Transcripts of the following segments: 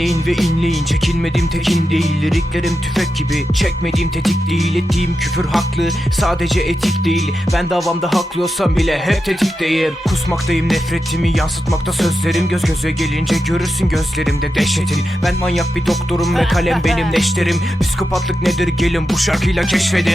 Dinleyin ve inleyin. Çekinmedim tekin değil. Liriklerim tüfek gibi. Çekmediğim tetik değil. Ettiğim küfür haklı. Sadece etik değil. Ben davamda haklı olsam bile hep tetikteyim. Kusmaktayım nefretimi yansıtmakta sözlerim Göz göze gelince görürsün gözlerimde dehşetin. Ben manyak bir doktorum ve kalem benim neşterim. Psikopatlık nedir? Gelin bu şarkıyla keşfedin.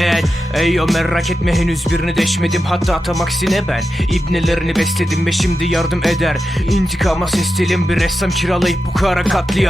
Ey yo merak etme henüz birini deşmedim. Hatta tam aksine ben İbnelerini besledim ve şimdi yardım eder. İntikama seslelim bir ressam kiralayıp bu kara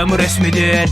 katliamı resmedin!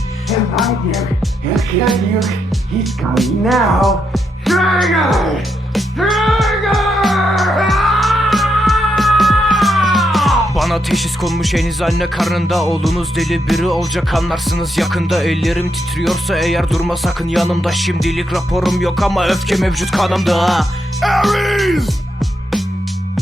Bana teşhis konmuş henüz anne karnında Oğlunuz deli biri olacak anlarsınız yakında Ellerim titriyorsa eğer durma sakın yanımda Şimdilik raporum yok ama öfke mevcut kanımda Ares!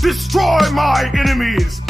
Destroy my enemies!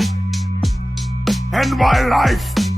And my life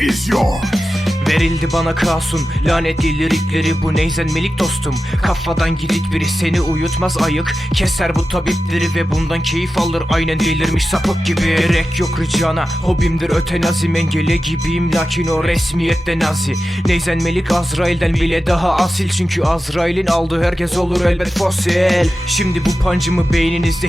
is yours! Verildi bana kasun lanetli lirikleri bu neyzen melik dostum. Kafadan gidik biri seni uyutmaz ayık. Keser bu tabipleri ve bundan keyif alır. Aynen delirmiş sapık gibi. Gerek yok ricana hobimdir ötenazi Mengele gibiyim lakin o resmiyette nazi. Neyzen melik Azrail'den bile daha asil. Çünkü Azrail'in aldığı herkes olur elbet fosil. Şimdi bu pancımı beyninizde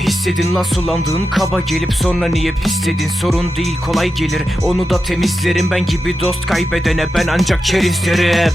hissedin. Lan sulandığın kaba gelip sonra niye pisledin? Sorun değil kolay gelir. Onu da temizlerim Ben gibi dost kaybedene ben ancak keriz derim